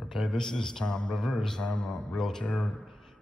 Okay, this is Tom Rivers. I'm a realtor.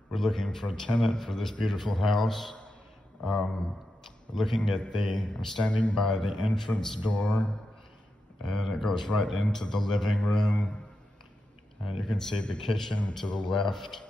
We're looking for a tenant for this beautiful house. Um, looking at the, I'm standing by the entrance door and it goes right into the living room. And you can see the kitchen to the left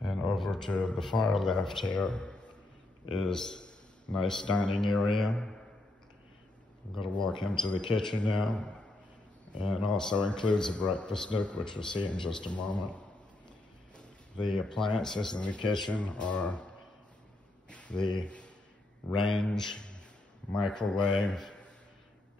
and over to the far left here is nice dining area. I'm gonna walk into the kitchen now and also includes a breakfast nook, which you'll see in just a moment. The appliances in the kitchen are the range, microwave,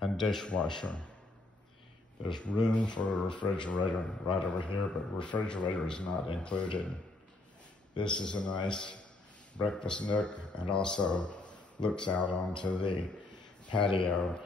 and dishwasher. There's room for a refrigerator right over here, but refrigerator is not included. This is a nice breakfast nook and also looks out onto the patio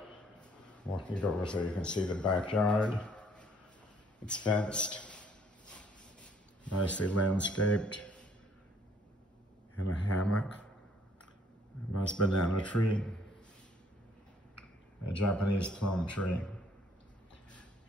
Walking over so you can see the backyard. It's fenced, nicely landscaped, and a hammock, a nice banana tree, a Japanese plum tree.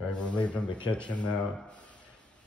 Okay, we're leaving the kitchen now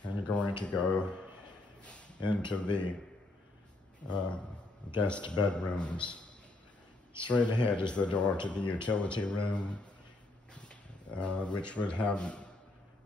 and going to go into the uh, guest bedrooms. Straight ahead is the door to the utility room uh, which would have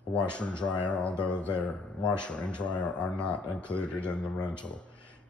a washer and dryer, although their washer and dryer are not included in the rental.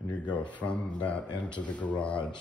And you go from that into the garage.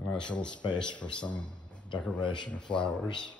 A nice little space for some decoration, flowers,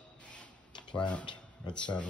plant, etc.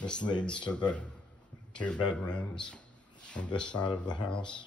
This leads to the two bedrooms on this side of the house.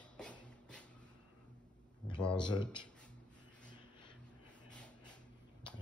Closet.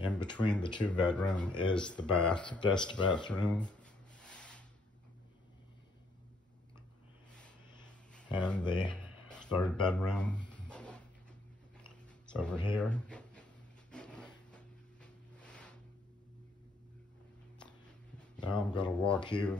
In between the two bedroom is the bath, guest bathroom. And the third bedroom is over here. Now I'm going to walk you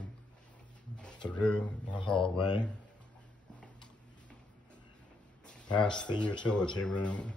through the hallway, past the utility room,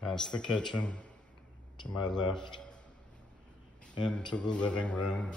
past the kitchen, to my left into the living room.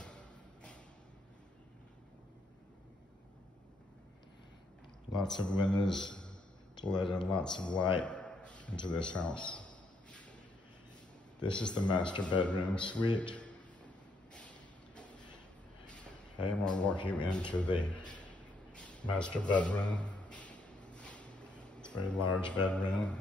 Lots of windows to let in lots of light into this house. This is the master bedroom suite. I'm gonna walk you into the master bedroom. It's a very large bedroom,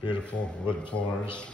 beautiful wood floors.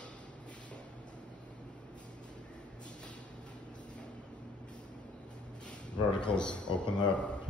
Verticals open up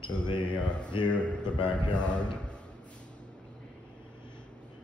to the uh, view of the backyard.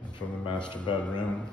And from the master bedroom,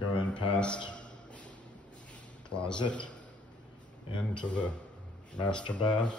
go in past closet into the master bath.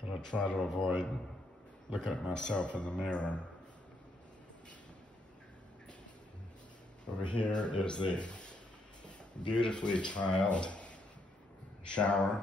Gonna try to avoid looking at myself in the mirror. Over here is the beautifully tiled shower.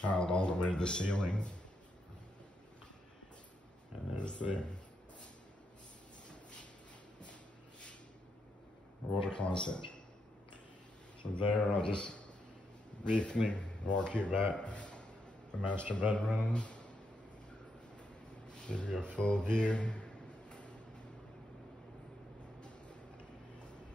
Tiled all the way to the ceiling. And there's the water closet. So there, I'll just briefly walk you back the master bedroom. Give you a full view.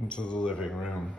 Into the living room.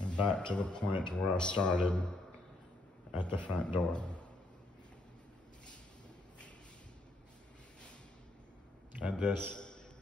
And back to the point where I started at the front door. And this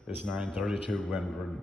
is 932 Windward,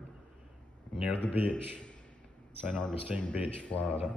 near the beach, St. Augustine Beach, Florida.